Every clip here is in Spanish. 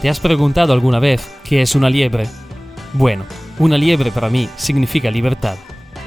¿Te has preguntado alguna vez qué es una liebre? Bueno, una liebre para mí significa libertad.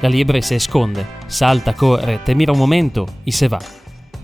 La liebre se esconde, salta, corre, te mira un momento y se va.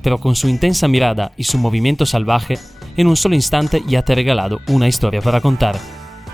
Pero con su intensa mirada y su movimiento salvaje, en un solo instante ya te ha regalado una historia para contar.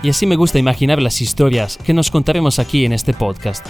Y así me gusta imaginar las historias que nos contaremos aquí en este podcast.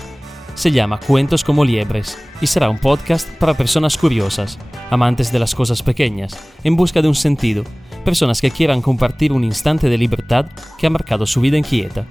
Se llama Cuentos como Liebres y será un podcast para personas curiosas, amantes de las cosas pequeñas, en busca de un sentido, personas que quieran compartir un instante de libertad que ha marcado su vida inquieta.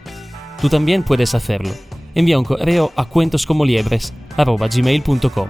Tú también puedes hacerlo. Envía un correo a cuentoscomoliebres.gmail.com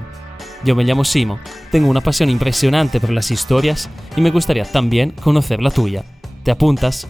Yo me llamo Simo, tengo una pasión impresionante por las historias y me gustaría también conocer la tuya. ¿Te apuntas?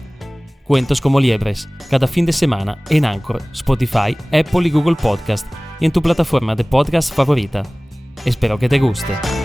Cuentos como liebres, cada fin de semana en Anchor, Spotify, Apple y Google Podcast y en tu plataforma de podcast favorita. Espero que te guste.